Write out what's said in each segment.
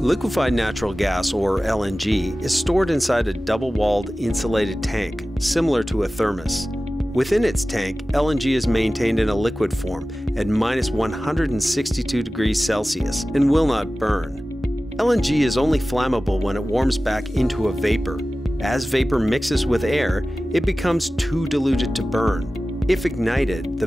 Liquefied natural gas, or LNG, is stored inside a double walled insulated tank, similar to a thermos. Within its tank, LNG is maintained in a liquid form at minus 162 degrees Celsius and will not burn. LNG is only flammable when it warms back into a vapor. As vapor mixes with air, it becomes too diluted to burn. If ignited, the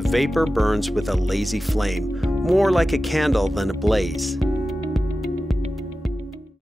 vapor burns with a lazy flame, more like a candle than a blaze.